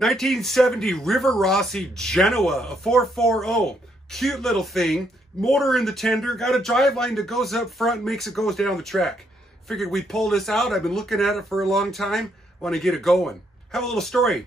1970 Rivarossi Genoa, a 440. Cute little thing. Motor in the tender, got a driveline that goes up front, makes it goes down the track. Figured we'd pull this out. I've been looking at it for a long time. Want to get it going. Have a little story.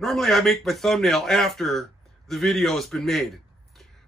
Normally I make my thumbnail after the video has been made.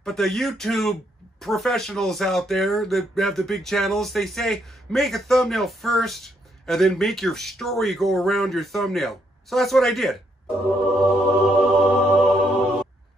But the YouTube professionals out there that have the big channels, they say make a thumbnail first and then make your story go around your thumbnail. So that's what I did.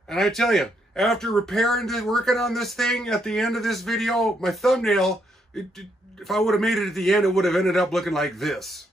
And I tell you, after repairing working on this thing at the end of this video, my thumbnail, it, if I would have made it at the end, it would have ended up looking like this.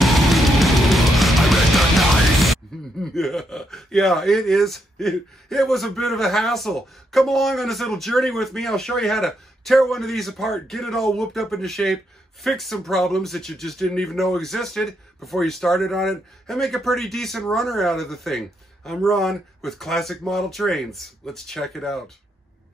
yeah, it is. It, it was a bit of a hassle. Come along on this little journey with me. I'll show you how to tear one of these apart, get it all whooped up into shape, fix some problems that you just didn't even know existed before you started on it, and make a pretty decent runner out of the thing. I'm Ron with Classic Model Trains. Let's check it out.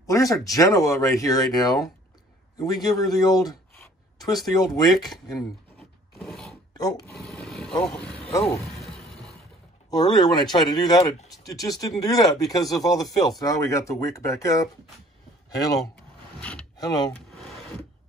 Well, here's our Genoa right here right now. And we give her the old, twist the old wick and, oh, oh, oh. Well, earlier when I tried to do that, it, it just didn't do that because of all the filth. Now we got the wick back up. Hello. Hello.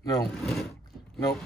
No. Nope.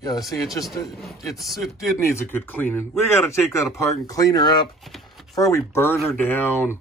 Yeah, see, it just, it, it's, it, it needs a good cleaning. We got to take that apart and clean her up before we burn her down.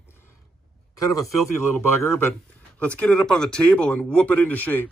Kind of a filthy little bugger, but let's get it up on the table and whoop it into shape.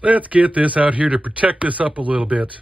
Let's get this out here to protect this up a little bit.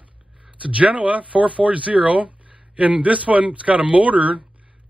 It's a Genoa 440, and this one's got a motor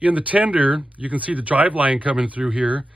in the tender. You can see the drive line coming through here.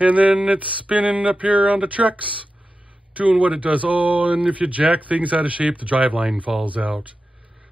And then it's spinning up here on the trucks, doing what it does. Oh, and if you jack things out of shape, the drive line falls out.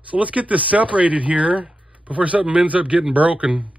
So let's get this separated here before something ends up getting broken.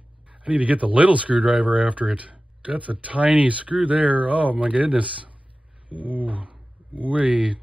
I need to get the little screwdriver after it. That's a tiny screw there. Oh my goodness. Ooh, way,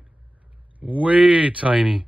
way tiny.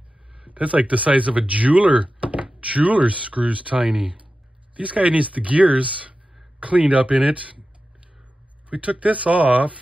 That's like the size of a jeweler. Jeweler screw's tiny. These guy needs the gears cleaned up in it. We took this off,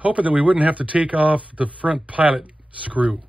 hoping that we wouldn't have to take off the front pilot screw.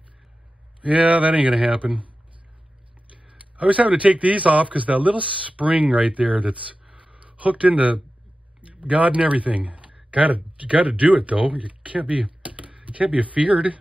Yeah, that ain't gonna happen. I was having to take these off because that little spring right there that's hooked into God and everything. Gotta, gotta do it though. You can't be, can't be afeared.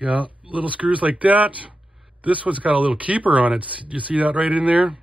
Yeah, little screws like that. This one's got a little keeper on it. You see that right in there?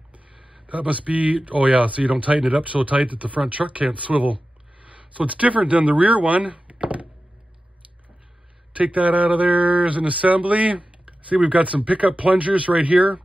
That must be, oh yeah, so you don't tighten it up so tight that the front truck can't swivel. So it's different than the rear one. Take that out of there as an assembly. See, we've got some pickup plungers right here.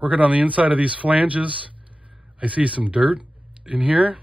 Working on the inside of these flanges. I see some dirt in here.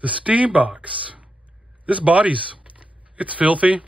The steam box. This body's, it's filthy.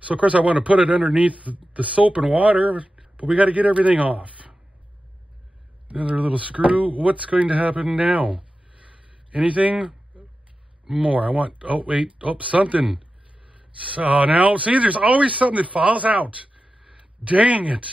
So of course I want to put it underneath the soap and water, but we got to get everything off. Another little screw. What's going to happen now? Anything more? I want, oh wait, oh, something. So now, see, there's always something that falls out. Dang it.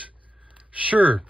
Sure,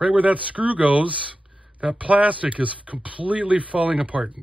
right where that screw goes, that plastic is completely falling apart.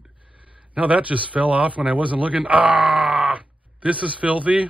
Now that just fell off when I wasn't looking. Ah, this is filthy,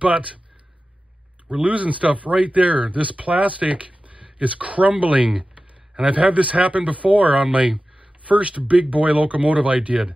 but we're losing stuff right there. This plastic is crumbling. And I've had this happen before on my first big boy locomotive I did.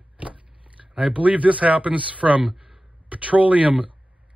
I believe this happens from petroleum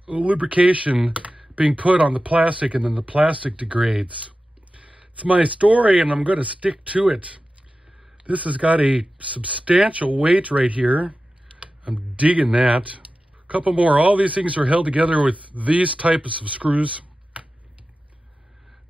lubrication being put on the plastic and then the plastic degrades. It's my story and I'm going to stick to it. This has got a substantial weight right here. I'm digging that. A couple more. All these things are held together with these types of screws.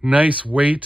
Nice weight,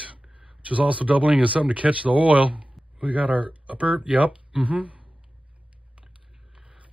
which is also doubling as something to catch the oil. We got our upper, yep, mm-hmm.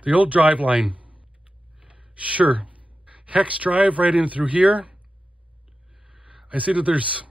The old drive line. Sure. Hex drive right in through here. I see that there's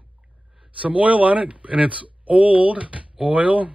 some oil on it and it's old oil.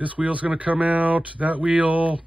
This wheel's to come out. That wheel,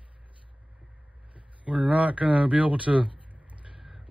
we're not to be able to,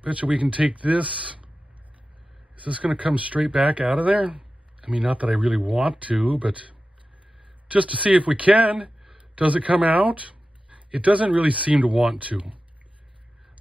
bet you we can take this. Is this to come straight back out of there? I mean, not that I really want to, but just to see if we can. Does it come out? It doesn't really seem to want to.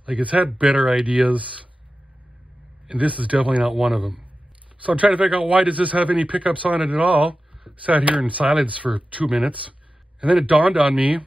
Like it's had better ideas, and this is definitely not one of them. So I'm trying to figure out why does this have any pickups on it at all? Sat here in silence for two minutes. And then it dawned on me,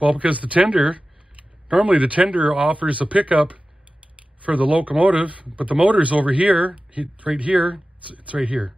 well, because the tender, normally the tender offers a pickup for the locomotive, but the motor's over here, right here, it's, it's right here.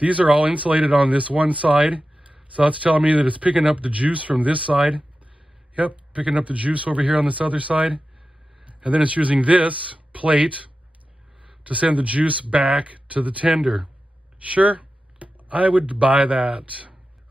These are all insulated on this one side. So that's telling me that it's picking up the juice from this side. Yep, picking up the juice over here on this other side. And then it's using this plate to send the juice back to the tender. Sure, I would buy that.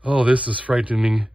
Oh, this is frightening.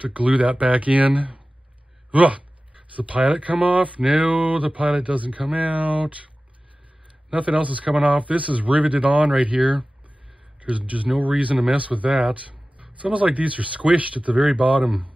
To glue that back in. Ugh. Does the pilot come off? No, the pilot doesn't come out. Nothing else is coming off. This is riveted on right here. There's just no reason to mess with that. It's almost like these are squished at the very bottom,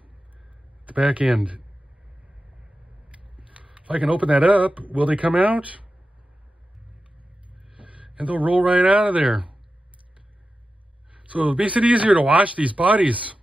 the back end. If I can open that up, will they come out? And they'll roll right out of there. So it makes it easier to wash these bodies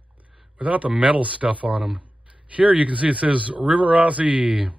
without the metal stuff on them. Here you can see it says Rivarossi,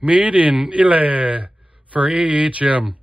made in Italy for AHM.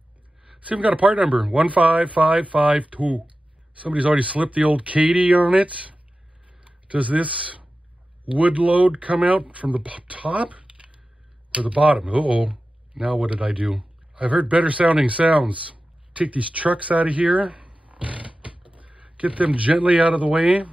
See, we've got a part number, 15552. Somebody's already slipped the old Kadee on it. Does this wood load come out from the top or the bottom? Uh-oh, now what did I do? I've heard better sounding sounds. Take these trucks out of here. Get them gently out of the way. I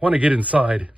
want to get inside.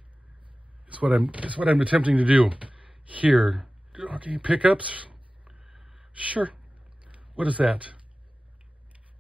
Is what I'm is what I'm attempting to do here. Okay, pickups. Sure. What is that?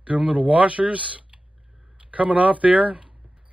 Them little washers coming off there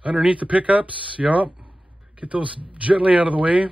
underneath the pickups. Yup. Get those gently out of the way.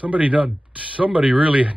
Somebody not somebody really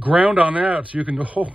ground on that so you can oh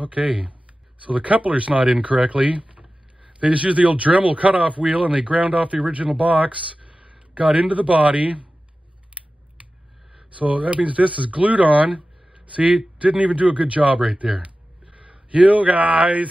okay. So the coupler's not in correctly. They just used the old Dremel cutoff wheel and they ground off the original box, got into the body. So that means this is glued on. See, didn't even do a good job right there. You guys,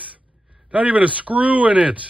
not even a screw in it.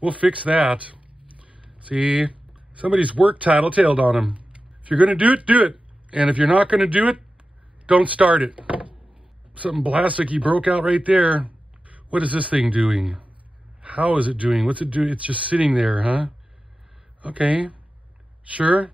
We'll fix that. See, somebody's work tattletaleed on them. If you're going to do it, do it. And if you're not going to do it, don't start it. Something plasticky broke out right there. What is this thing doing? How is it doing? What's it doing? It's just sitting there, huh? Okay, sure.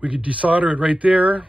We could desolder it right there.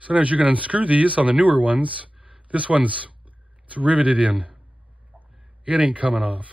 Sometimes you can unscrew these on the newer ones. This one's it's riveted in. It ain't coming off.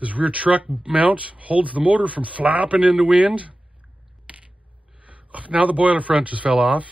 This rear truck mount holds the motor from flapping in the wind. Now the boiler front just fell off.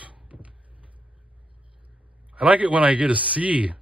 I like it when I get to see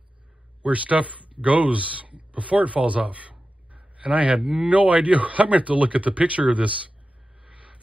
where stuff goes before it falls off and I had no idea. I'm going to have to look at the picture of this,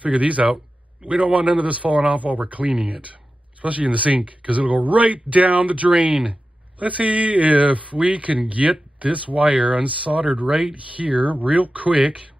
figure these out. We don't want none of this falling off while we're cleaning it, especially in the sink, because it'll go right down the drain. Let's see if we can get this wire unsoldered right here real quick,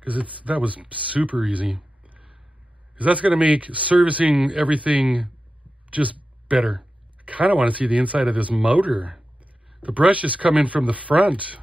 because it's that was super easy. Because that's going to make servicing everything just better. I kind of want to see the inside of this motor. The brush is coming from the front.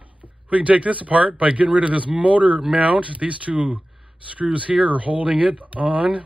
We can take this apart by getting rid of this motor mount. These two screws here are holding it on.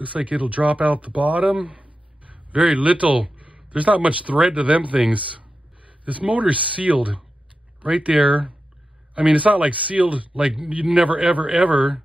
Looks like it'll drop out the bottom. Very little. There's not much thread to them things. This motor's sealed right there. I mean, it's not like sealed like you never, ever, ever.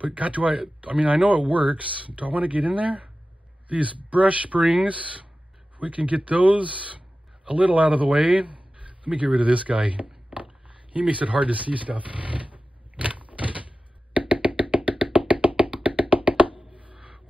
But God, do I, I mean, I know it works. Do I want to get in there? These brush springs, if we can get those a little out of the way. Let me get rid of this guy. He makes it hard to see stuff.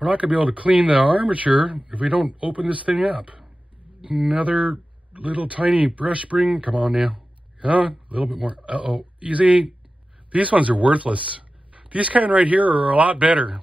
Not going to be able to clean the armature if we don't open this thing up. Another little tiny brush spring. Come on now. Yeah, a little bit more. Uh-oh. Easy. These ones are worthless. These kind right here are a lot better.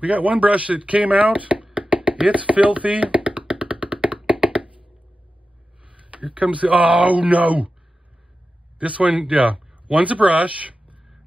We got one brush that came out it's filthy. Here comes the, oh no. This one, yeah. One's a brush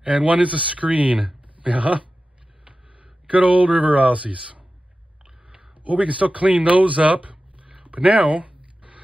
and one is a screen. Yeah. Good old Rivarossis. Well, we can still clean those up. But now,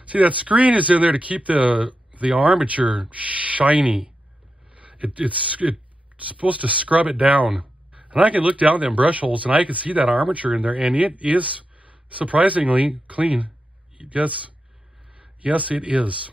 see that screen is in there to keep the, the armature shiny. It, it's, it's supposed to scrub it down. And I can look down them brush holes and I can see that armature in there and it is surprisingly clean. Yes, Yes, it is.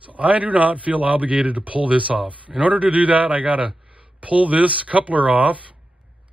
So I do not feel obligated to pull this off. In order to do that, I got to pull this coupler off,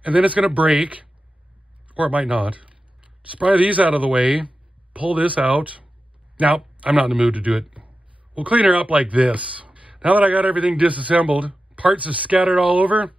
and then it's to break, or it might not. Spray these out of the way, pull this out. Now, I'm not in the mood to do it. We'll clean her up like this. Now that I got everything disassembled, parts are scattered all over,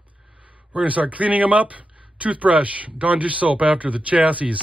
we're to start cleaning them up. Toothbrush, Dawn dish soap after the chassis,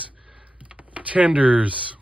tenders.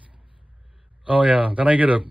Oh yeah, then I get a,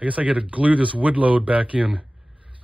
I guess I get to glue this wood load back in.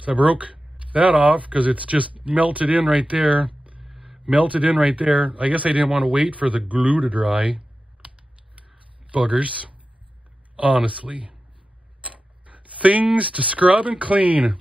So I broke that off because it's just melted in right there. Melted in right there. I guess I didn't want to wait for the glue to dry. Buggers. Honestly. Things to scrub and clean.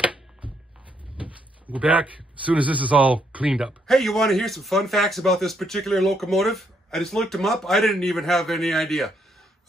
We'll be back as soon as this is all cleaned up. Hey, you want to hear some fun facts about this particular locomotive? I just looked them up. I didn't even have any idea.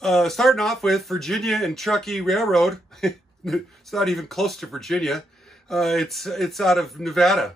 Uh, starting off with Virginia and Truckee Railroad. it's not even close to Virginia. Uh, it's it's out of Nevada.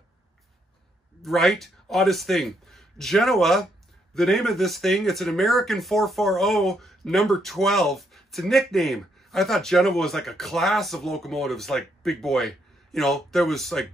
Right? Oddest thing. Genoa, the name of this thing, it's an American 440 number 12. It's a nickname. I thought Genoa was like a class of locomotives, like Big Boy. You know, there was like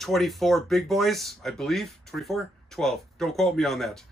24 Big Boys, I believe. 24? 12. Don't quote me on that.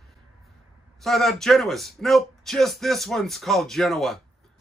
So I thought Genoa's. Nope, just this one's called Genoa.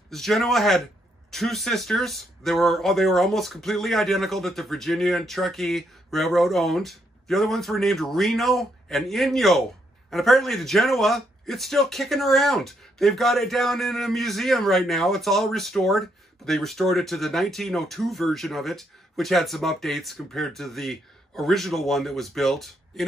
This Genoa had two sisters. They were oh, they were almost completely identical that the Virginia and Truckee Railroad owned. The other ones were named Reno and Inyo. And apparently the Genoa, it's still kicking around. They've got it down in a museum right now. It's all restored. But they restored it to the 1902 version of it, which had some updates compared to the original one that was built in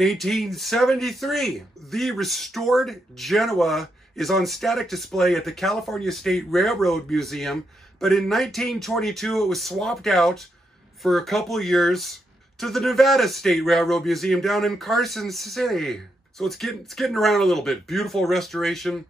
1873. The restored Genoa is on static display at the California State Railroad Museum, but in 1922 it was swapped out for a couple years to the Nevada State Railroad Museum down in Carson City. So it's getting it's getting around a little bit. Beautiful restoration.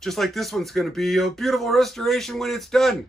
Just like this one's going to be a beautiful restoration when it's done.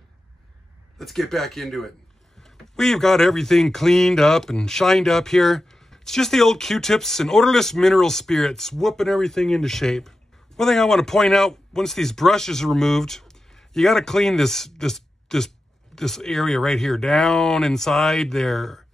Let's get back into it. We've got everything cleaned up and shined up here. It's just the old Q-tips and odorless mineral spirits whooping everything into shape. One thing I want to point out, once these brushes are removed, you got to clean this, this, this, this area right here down inside there.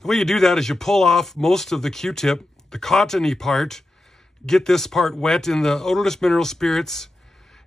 The way you do that is you pull off most of the Q-tip, the cottony part, get this part wet in the odorless mineral spirits,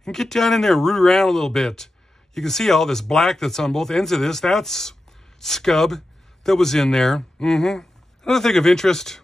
and get down in there and root around a little bit. You can see all this black that's on both ends of this. That's scub that was in there. Mm-hmm. Another thing of interest,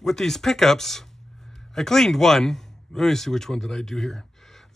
with these pickups, I cleaned one. Let me see which one did I do here.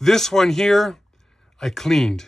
This one here, I cleaned.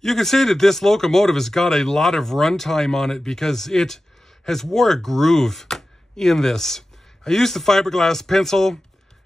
You can see that this locomotive has got a lot of runtime on it because it has wore a groove in this. I used the fiberglass pencil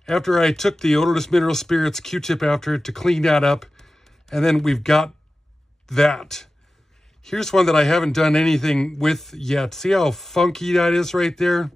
after I took the odorless mineral spirits Q-tip after it to clean that up. And then we've got that. Here's one that I haven't done anything with yet. See how funky that is right there?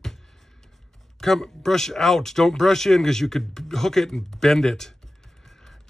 Come brush out. Don't brush in because you could hook it and bend it.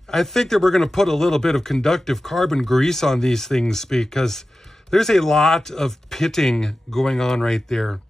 I think that we're going to put a little bit of conductive carbon grease on these things because there's a lot of pitting going on right there.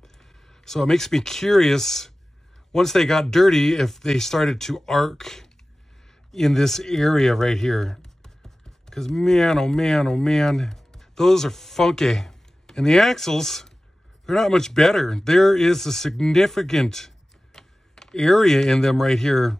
So it makes me curious, once they got dirty, if they started to arc in this area right here. Because man, oh man, oh man, those are funky. And the axles, they're not much better. There is a significant area in them right here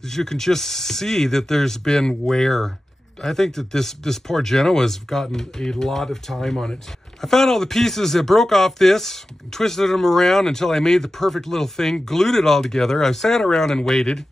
that you can just see that there's been wear. I think that this, this poor Genoa has gotten a lot of time on it. I found all the pieces that broke off this, twisted them around until I made the perfect little thing, glued it all together. I sat around and waited,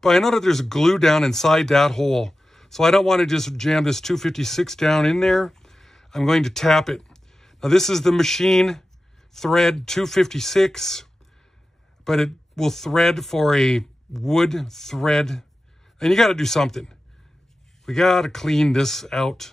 but I know that there's glue down inside that hole. So I don't want to just jam this 256 down in there. I'm going to tap it. Now this is the machine thread 256, but it will thread for a wood thread. And you got to do something. We got to clean this out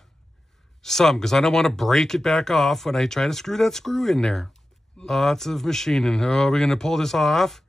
some because I don't want to break it back off when I try to screw that screw in there. Lots of machining. Oh, are we going to pull this off?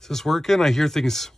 Is this working? I hear things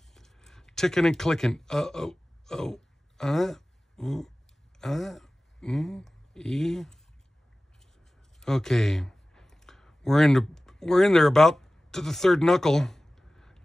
ticking and clicking. Uh-oh. Oh uh, mm, e. Okay, we're in the, we're in there about to the third knuckle,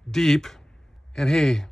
deep, and hey,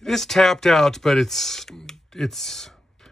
it is tapped out, but it's it's.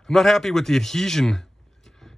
I'm not happy with the adhesion.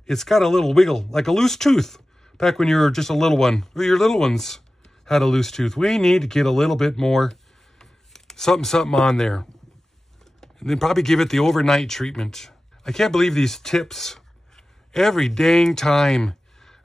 It's got a little wiggle, like a loose tooth. Back when you were just a little one, or your little ones had a loose tooth. We need to get a little bit more something, something on there. And then probably give it the overnight treatment. I can't believe these tips every dang time.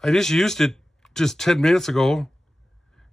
I just used it just 10 minutes ago.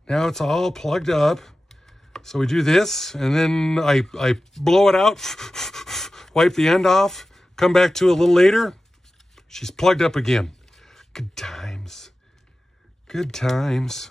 Now it's all plugged up. So we do this and then I, I blow it out, wipe the end off, come back to it a little later. She's plugged up again. Good times. Good times.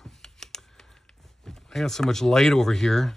I got so much light over here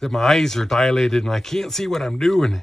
that my eyes are dilated and I can't see what I'm doing.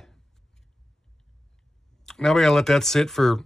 Now we gotta let that sit for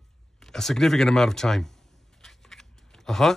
a significant amount of time. Uh-huh.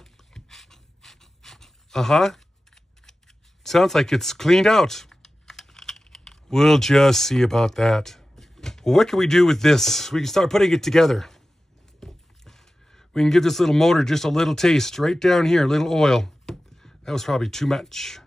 Uh-huh. Sounds like it's cleaned out. We'll just see about that. Well, what can we do with this? We can start putting it together. We can give this little motor just a little taste right down here, a little oil. That was probably too much.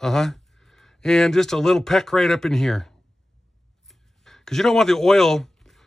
Uh-huh. And just a little peck right up in here. Because you don't want the oil,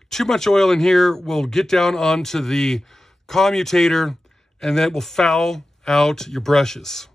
too much oil in here will get down onto the commutator and that will foul out your brushes.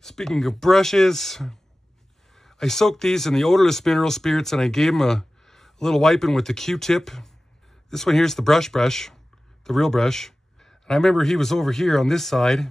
Speaking of brushes, I soaked these in the odorless mineral spirits and I gave them a, a little wiping with the Q-tip. This one here's the brush brush, the real brush. And I remember he was over here on this side. And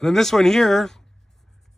then this one here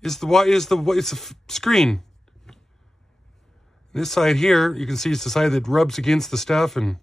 is the is the it's a screen. This side here, you can see it's the side that rubs against the stuff and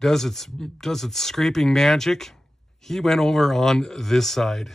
does its does its scraping magic. He went over on this side.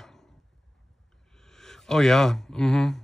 Oh yeah, mm-hmm. I'm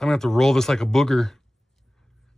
gonna have to roll this like a booger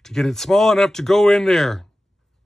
to get it small enough to go in there.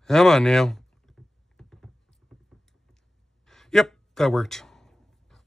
Come on now. Yep, that worked.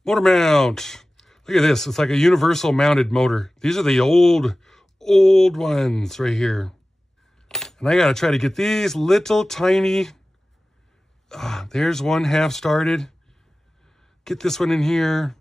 Motor mount. Look at this. It's like a universal mounted motor. These are the old, old ones right here. And I got to try to get these little tiny, ah, there's one half started. Get this one in here.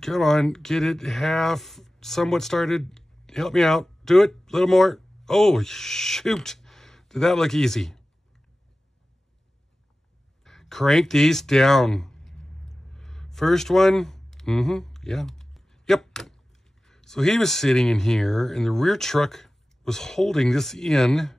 Come on, get it half somewhat started. Help me out. Do it. A little more. Oh, shoot. Did that look easy? Crank these down. First one, mm-hmm, yeah, yep. So he was sitting in here, and the rear truck was holding this in,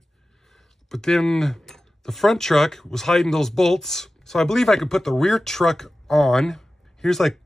but then the front truck was hiding those bolts. So I believe I could put the rear truck on. Here's like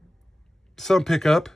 some pickup.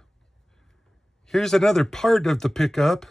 Here's another part of the pickup.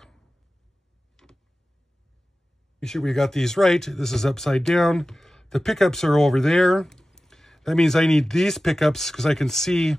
Make sure we got these right. This is upside down. The pickups are over there. That means I need these pickups because I can see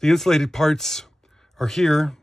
the insulated parts are here.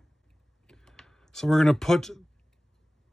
So we're going to put,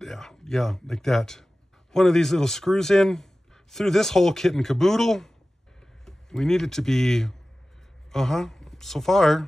yeah, yeah, like that. One of these little screws in through this whole kit and caboodle. We need it to be, uh-huh, so far.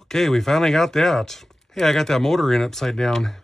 Okay, we finally got that. Hey, I got that motor in upside down.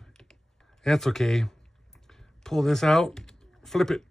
That's okay. Pull this out, flip it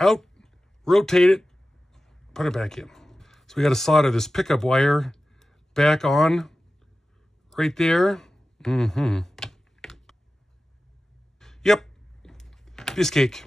out, rotate it, put it back in. So we got to solder this pickup wire back on right there. Mm-hmm. Yep, piece cake.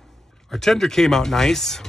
Our tender came out nice,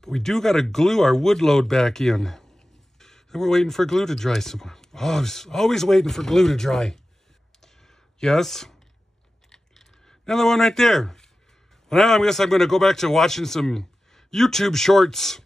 but we do got to glue our wood load back in. And we're waiting for glue to dry some more. Always, always waiting for glue to dry. Yes. Another one right there. Well, now I guess I'm going to go back to watching some YouTube shorts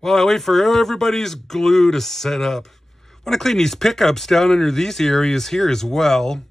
while I wait for everybody's glue to set up. I want to clean these pickups down under these areas here as well.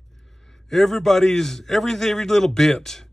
Everybody's, every, every little bit,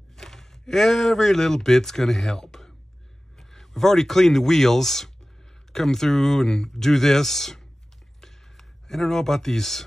every little bit's going to help. We've already cleaned the wheels. Come through and do this. I don't know about these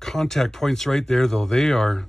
contact points right there, though. They are,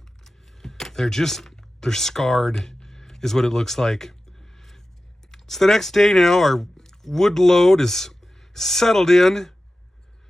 they're just, they're scarred, is what it looks like. It's the next day now. Our wood load is settled in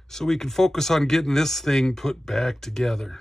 so we can focus on getting this thing put back together.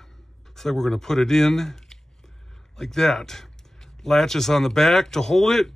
So we're going to put it in like that. Latches on the back to hold it.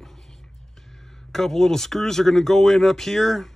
A couple little screws are going to go in up here.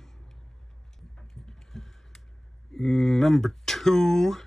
Number two.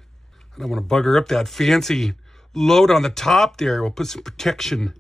I don't want to bugger up that fancy load on the top there. We'll put some protection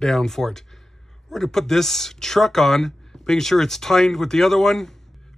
down for it. We're to put this truck on, making sure it's timed with the other one,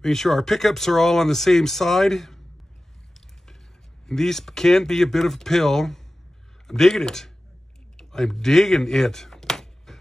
making sure our pickups are all on the same side. These can be a bit of a pill. I'm digging it. I'm digging it.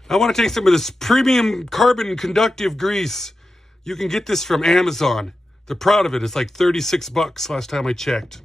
I want to take some of this premium carbon conductive grease. You can get this from Amazon. They're proud of it. It's like 36 bucks last time I checked.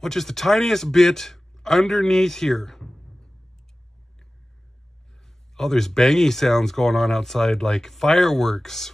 Want just the tiniest bit underneath here. Oh, there's bangy sounds going on outside like fireworks.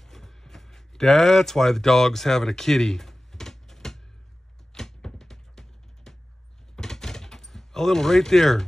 That's why the dog's having a kitty. A little right there.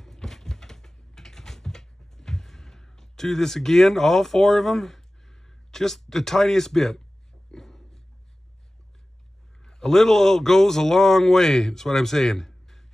Do this again, all four of them. Just the tiniest bit. A little goes a long way, is what I'm saying.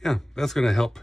Yeah, that's going to help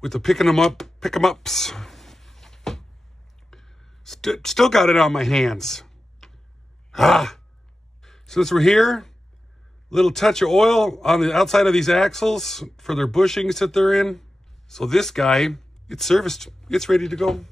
with the picking them up, pick them ups. St still got it on my hands. Ah. Since we're here, little touch of oil on the outside of these axles for their bushings that they're in. So this guy, it's serviced. It's ready to go.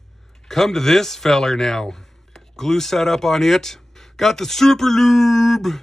Come to this feller now. Glue set up on it. Got the super lube,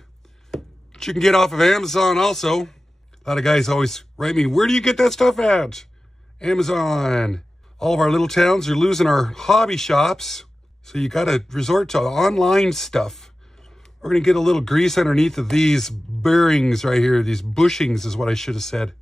which you can get off of Amazon also. A lot of guys always write me, where do you get that stuff at? Amazon. All of our little towns are losing our hobby shops. So you got to resort to online stuff. We're going to get a little grease underneath of these bearings right here. These bushings is what I should have said.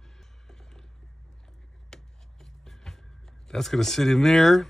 That's going to sit in there.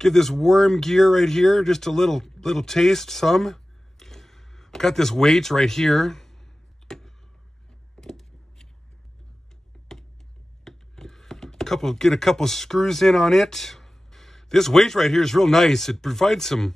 Give this worm gear right here just a little little taste, some. Got this weight right here. Couple, get a couple screws in on it. This weight right here is real nice. It provides some,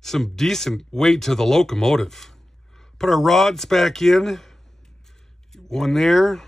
some decent weight to the locomotive. Put our rods back in. One there.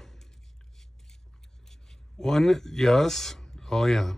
One, yes. Oh, yeah.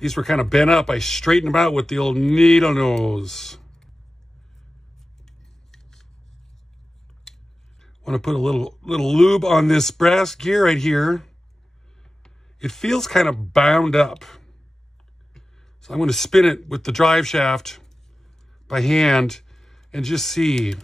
These were kind of bent up. I straightened them out with the old needle nose. Want to put a little little lube on this brass gear right here. It feels kind of bound up. So I'm going to spin it with the drive shaft by hand and just see.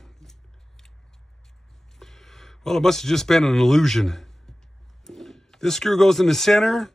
Well, it must have just been an illusion. This screw goes in the center.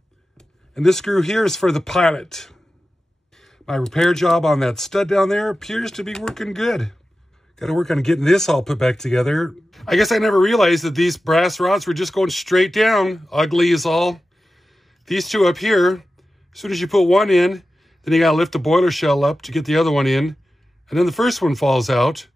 And this screw here is for the pilot. My repair job on that stud down there appears to be working good. Got to work on getting this all put back together. I guess I never realized that these brass rods were just going straight down. Ugly as all. These two up here, as soon as you put one in, then you got to lift the boiler shell up to get the other one in. And then the first one falls out.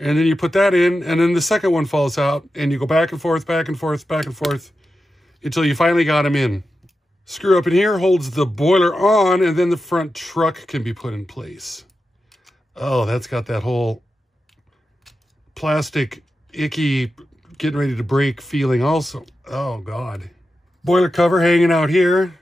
And then you put that in, and then the second one falls out. And you go back and forth, back and forth, back and forth, until you finally got them in. Screw up in here holds the boiler on and then the front truck can be put in place. Oh, that's got that whole plastic, icky, getting ready to break feeling also. Oh, God. Boiler cover hanging out here.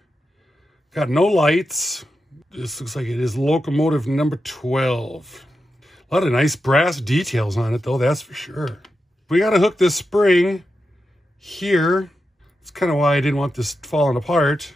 Got no lights. This looks like it is locomotive number 12. A lot of nice brass details on it, though, that's for sure. We got to hook this spring here that's kind of why I didn't want this falling apart.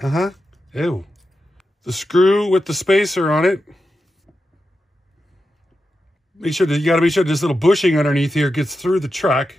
Uh-huh. Ew. The screw with the spacer on it. Make sure that you got to make sure this little bushing underneath here gets through the truck.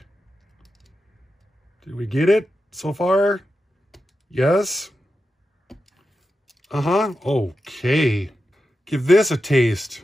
Did we get it so far? Yes. Uh-huh. Okay. Give this a taste.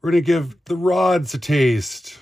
We're going to give the rods a taste.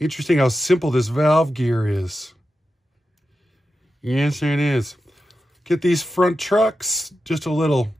Interesting how simple this valve gear is. Yes, it is. Get these front trucks, just a little,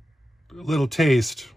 a little taste.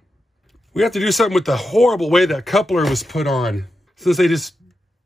We have to do something with the horrible way that coupler was put on. Since they just,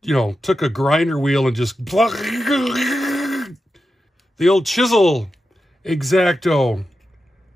you know, took a grinder wheel and just... The old chisel X-Acto.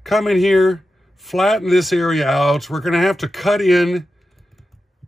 Come in here, flatten this area out. We're going to have to cut in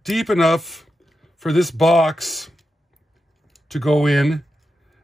deep enough for this box to go in.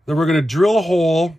Then we're going to drill a hole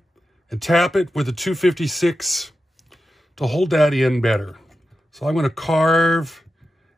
and tap it with a 256 to hold that in better. So I'm going to carve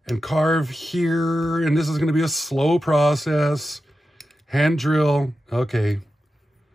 and carve here, and this is going to be a slow process. Hand drill. Okay.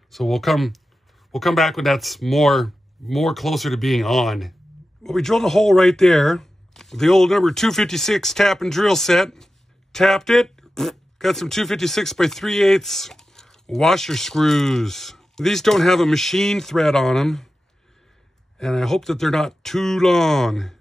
So we'll come we'll come back when that's more more closer to being on. We drilled a hole right there the old number 256 tap and drill set. Tapped it, got some 256 by 3 eighths washer screws. These don't have a machine thread on them, and I hope that they're not too long.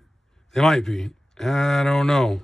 They might be. I don't know.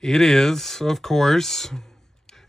It is, of course.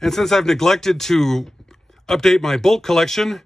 And since I've neglected to update my bolt collection,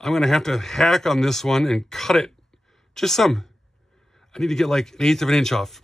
I'm going to have to hack on this one and cut it. Just some. I need to get like an eighth of an inch off.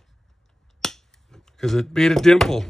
Because it made a dimple.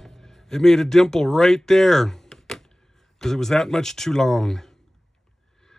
It made a dimple right there. Because it was that much too long.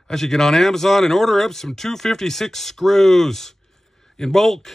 I should get on Amazon and order up some 256 screws in bulk.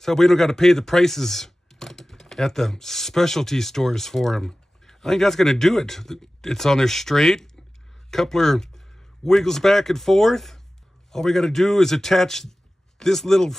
So we don't got to pay the prices at the specialty stores for them. I think that's going to do it. It's on there straight. Coupler wiggles back and forth. All we got to do is attach this little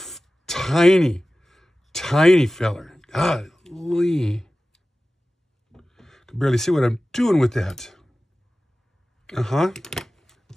tiny, tiny feller. Golly. Can barely see what I'm doing with that. Uh-huh.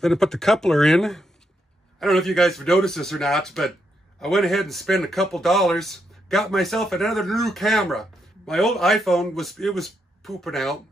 Then I put the coupler in. I don't know if you guys have noticed this or not, but I went ahead and spent a couple dollars, got myself another new camera. My old iPhone was it was pooping out.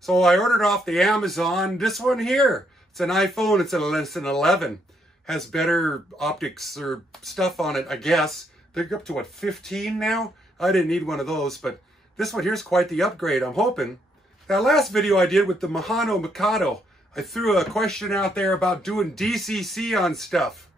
So I ordered off the Amazon this one here. It's an iPhone, it's, a, it's an 11. Has better optics or stuff on it, I guess. They're up to what, 15 now? I didn't need one of those, but this one here's quite the upgrade, I'm hoping. That last video I did with the Mehano Mikado, I threw a question out there about doing DCC on stuff.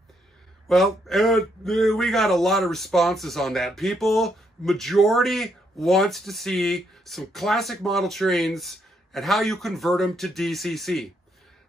Well, uh, we got a lot of responses on that. People, majority wants to see some classic model trains and how you convert them to DCC.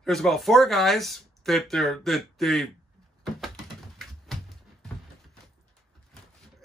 There's about four guys that they're that they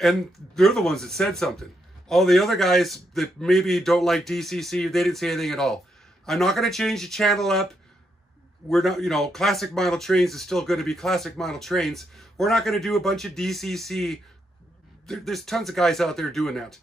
and they're the ones that said something. All the other guys that maybe don't like DCC, they didn't say anything at all. I'm not going to change the channel up. We're not, you know, classic model trains is still going to be classic model trains. We're not going to do a bunch of DCC. There, there's tons of guys out there doing that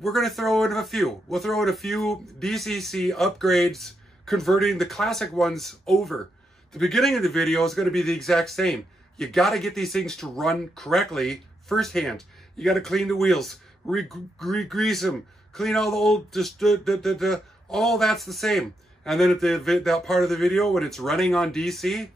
we're going to throw in a few. We'll throw in a few DCC upgrades, converting the classic ones over. The beginning of the video is going to be the exact same. You got to get these things to run correctly firsthand. You got to clean the wheels, re-grease them, clean all the old, just da, da, da, all that's the same. And then at the that part of the video when it's running on DC,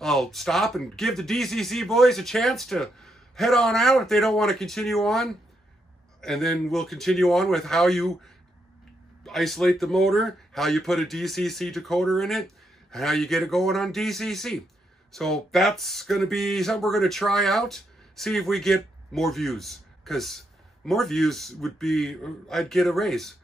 I'll stop and give the DCC boys a chance to head on out if they don't want to continue on and then we'll continue on with how you isolate the motor, how you put a DCC decoder in it, how you get it going on DCC. So that's going to be something we're going to try out, see if we get more views, because more views would be, I'd get a raise.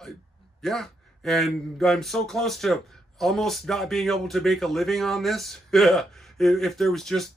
I, yeah, and I'm so close to almost not being able to make a living on this. if there was just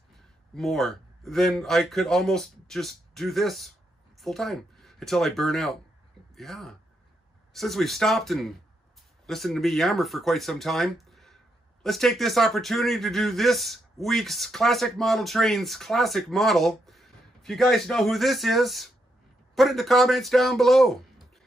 more, then I could almost just do this full time until I burn out. Yeah. Since we've stopped and listened to me yammer for quite some time, let's take this opportunity to do this week's Classic Model Trains Classic Model. If you guys know who this is, put it in the comments down below.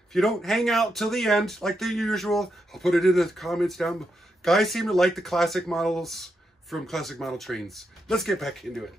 If you don't hang out till the end, like the usual, I'll put it in the comments down. Guys seem to like the classic models from Classic Model Trains. Let's get back into it.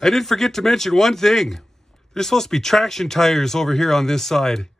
I did forget to mention one thing. There's supposed to be traction tires over here on this side.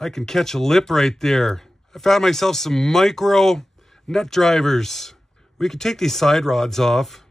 I can catch a lip right there. I found myself some micro nut drivers. We can take these side rods off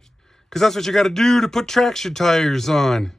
because that's what you got to do to put traction tires on.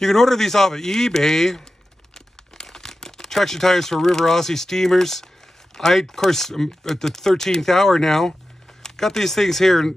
You can order these off of eBay. Traction tires for Rivarossi steamers. I, of course, am at the 13th hour now. Got these things here.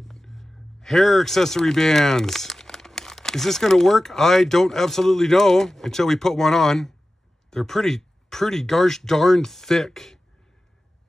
Hair accessory bands. Is this going to work? I don't absolutely know until we put one on. They're pretty, pretty gosh darn thick.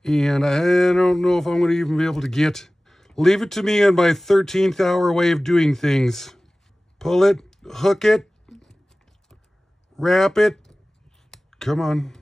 And I don't know if I'm going to even be able to get. Leave it to me on my 13th hour way of doing things. Pull it, hook it, wrap it. Come on.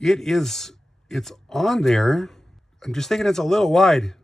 It is, it's on there. I'm just thinking it's a little wide.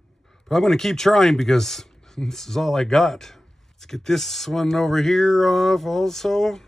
But I'm going to keep trying because this is all I got. Let's get this one over here off also.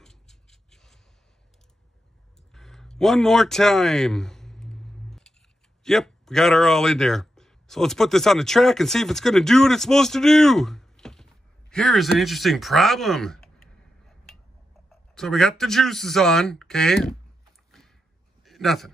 One more time. Yep, We got her all in there. So let's put this on the track and see if it's going to do what it's supposed to do. Here is an interesting problem. So we got the juices on, okay? Nothing.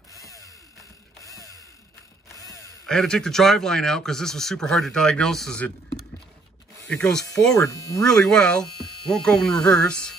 I had to take the drive line out because this was super hard to diagnose as it it goes forward really well. Won't go in reverse.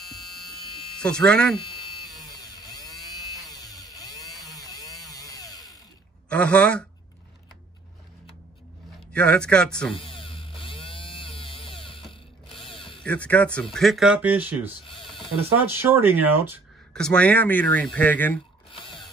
So it's running. Uh-huh. Yeah, it's got some it's got some pickup issues. And it's not shorting out because my ammeter ain't pegging,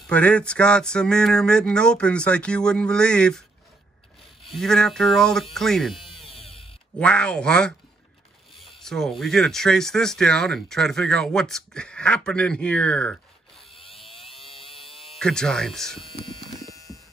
but it's got some intermittent opens like you wouldn't believe, even after all the cleaning. Wow, huh? So we get to trace this down and try to figure out what's happening here. Good times.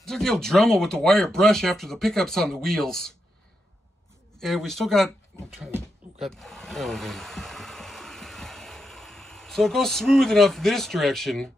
Took the old Dremel with the wire brush after the pickups on the wheels. And we still got, I'm trying to, got. So it goes smooth enough this direction,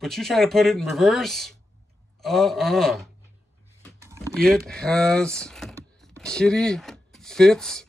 but you try to put it in reverse, uh-uh. It has kitty fits.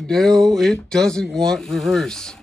No, it doesn't want reverse.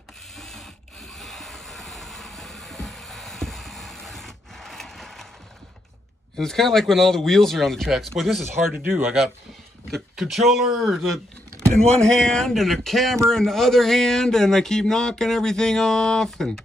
And it's kind of like when all the wheels are on the tracks. Boy, this is hard to do. I got the controller the, in one hand and the camera in the other hand, and I keep knocking everything off. And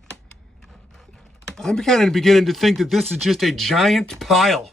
I'm kind of beginning to think that this is just a giant pile.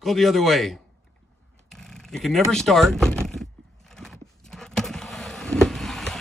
Go the other way. You can never start.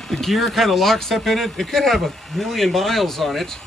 The gear kind of locks up in it. It could have a million miles on it.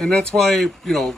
and that's why you know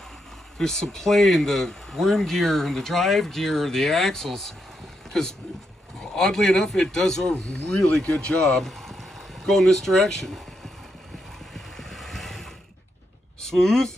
there's some play in the worm gear and the drive gear, the axles, because oddly enough, it does a really good job going this direction. Smooth.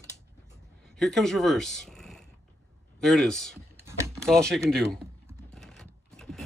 Here comes reverse. There it is. That's all she can do. I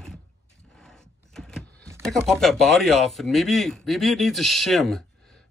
I'll pop that body off and maybe maybe it needs a shim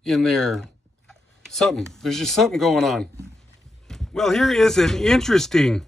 in there something. There's just something going on. Well, here is an interesting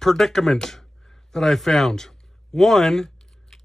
predicament that I found. One,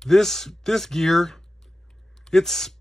this this gear, it's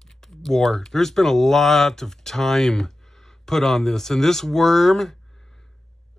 war. There's been a lot of time put on this. And this worm,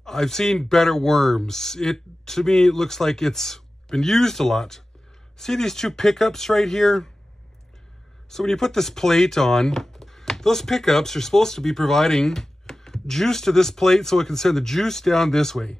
I've seen better worms. It to me it looks like it's been used a lot. See these two pickups right here? So when you put this plate on, those pickups are supposed to be providing juice to this plate so it can send the juice down this way.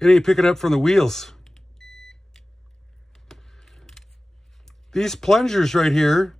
And it ain't picking up from the wheels. These plungers right here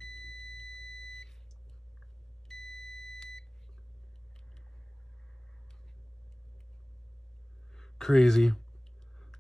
crazy.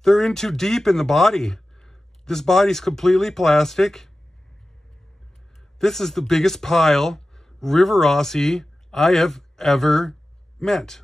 They're in too deep in the body. This body's completely plastic. This is the biggest pile Rivarossi I have ever met.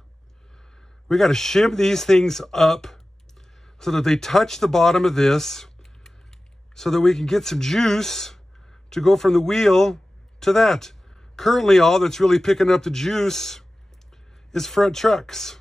We got to shim these things up so that they touch the bottom of this so that we can get some juice to go from the wheel to that. Currently, all that's really picking up the juice is front trucks.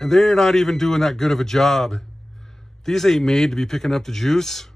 And they're not even doing that good of a job. These ain't made to be picking up the juice.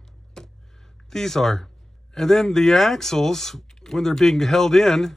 These are. And then the axles, when they're being held in,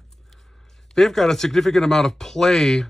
they've got a significant amount of play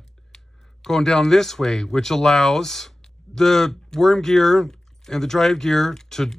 going down this way, which allows the worm gear and the drive gear to,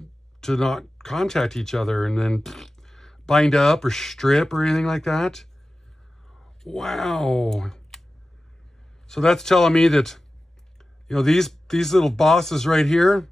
to not contact each other and then bind up or strip or anything like that. Wow. So that's telling me that, you know, these, these little bosses right here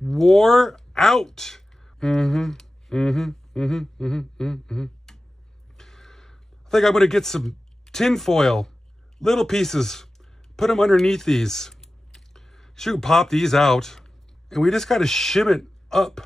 wore out. Mm-hmm. Mm-hmm, mm-hmm, mm-hmm, mm-hmm. I think I'm going to get some tin foil, little pieces, put them underneath these. Shoot, pop these out. And we just got to shim it up.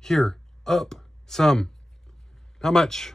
Here, up, some. Not much.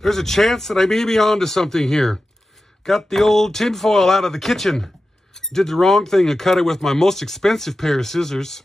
There's a chance that I may be onto something here. Got the old tin foil out of the kitchen. Did the wrong thing and cut it with my most expensive pair of scissors.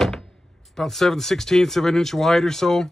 About 7 sixteenths of an inch wide or so.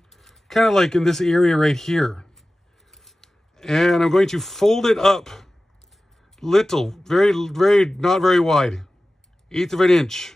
Kind of like in this area right here. And I'm going to fold it up little, very, very, not very wide. Eighth of an inch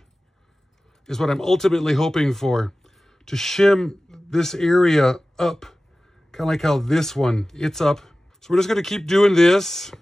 is what I'm ultimately hoping for. To shim this area up, kind of like how this one, it's up. So we're just going to keep doing this,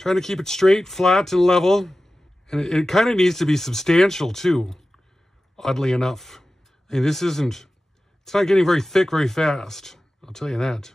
trying to keep it straight, flat, and level. And it, it kind of needs to be substantial too, oddly enough. And this isn't, it's not getting very thick very fast. I'll tell you that.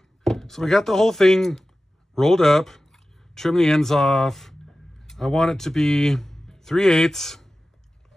So we got the whole thing rolled up, trim the ends off. I want it to be 3 eighths.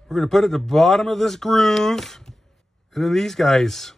We're going to put it at the bottom of this groove. And then these guys,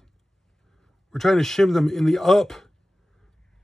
we're trying to shim them in the up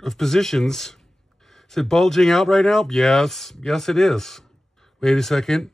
of positions. Is it bulging out right now? Yes. Yes, it is. Wait a second.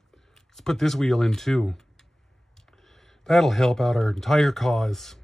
Let's put this wheel in too. That'll help out our entire cause.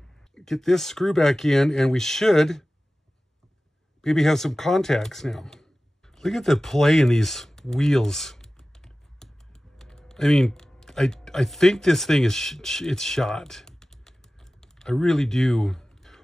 Get this screw back in and we should maybe have some contacts now. Look at the play in these wheels. I mean, I I think this thing is sh it's shot. I really do.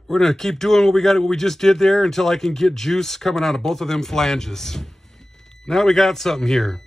We're gonna keep doing what we got, what we just did there until I can get juice coming out of both of them flanges. Now we got something here.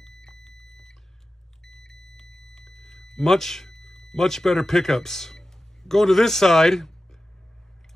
Much, much better pickups. Go to this side.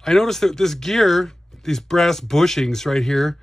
I noticed that this gear these brass bushings right here,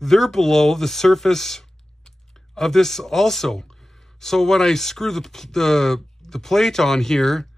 they're below the surface of this also. So when I screw the, the, the plate on here,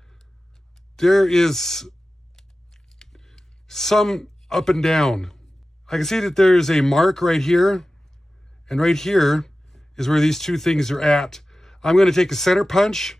there is some up and down. I can see that there's a mark right here, and right here is where these two things are at. I'm going to take a center punch,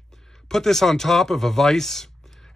put this on top of a vise,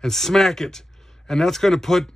and smack it. And that's going to put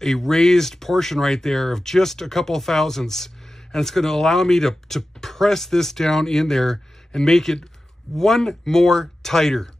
a raised portion right there of just a couple thousandths. And it's going to allow me to, to press this down in there and make it one more tighter.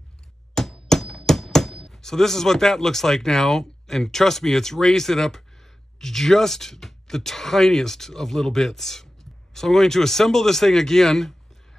So this is what that looks like now. And trust me, it's raised it up just the tiniest of little bits. So I'm going to assemble this thing again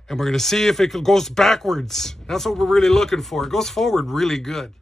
and we're going to see if it goes backwards. That's what we're really looking for. It goes forward really good.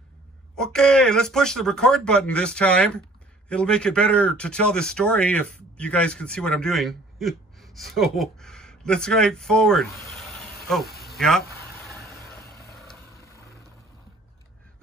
Okay, let's push the record button this time it'll make it better to tell this story if you guys can see what I'm doing. so let's go right forward. Oh, yeah.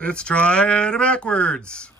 Let's try it backwards.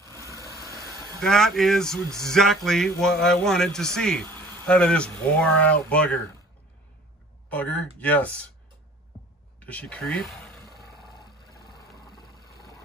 That is exactly what I wanted to see out of this wore out bugger. Bugger, yes. Does she creep?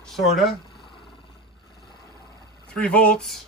Sorta. Three volts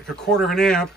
like a quarter of an amp.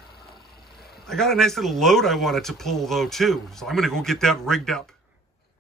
I got a nice little load I wanted to pull though too, so I'm gonna go get that rigged up.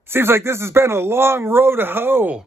Seems like this has been a long road to hoe.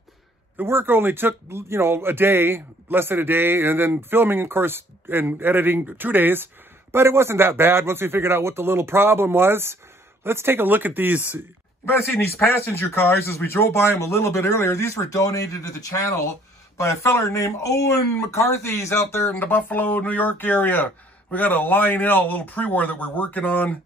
The work only took, you know, a day, less than a day, and then filming, of course, and editing two days. But it wasn't that bad once we figured out what the little problem was. Let's take a look at these. You might have seen these passenger cars as we drove by them a little bit earlier. These were donated to the channel by a feller named Owen McCarthy's out there in the Buffalo, New York area. We got a Lionel, a little pre-war that we're working on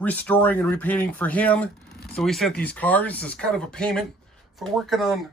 restoring and repainting for him. So we sent these cars as kind of a payment for working on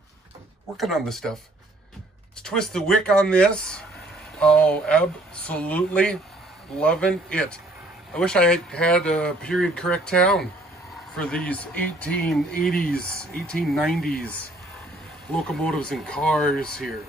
working on this stuff. Let's twist the wick on this. Oh, absolutely loving it. I wish I had had a period correct town for these 1880s, 1890s locomotives and cars here.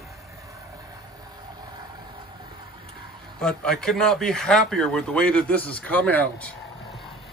But I could not be happier with the way that this has come out.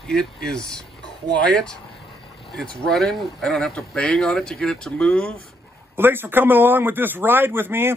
It is quiet. It's running. I don't have to bang on it to get it to move. Well, thanks for coming along with this ride with me.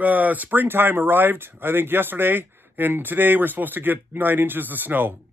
Uh, springtime arrived, I think, yesterday. And today we're supposed to get nine inches of snow.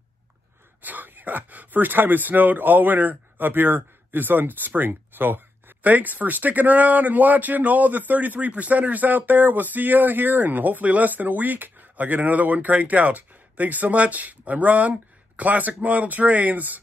So, yeah, first time it snowed all winter up here is on spring. So Thanks for sticking around and watching all the 33 percenters out there. We'll see you here in hopefully less than a week. I'll get another one cranked out. Thanks so much. I'm Ron, Classic Model Trains.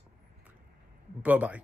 Bye-bye.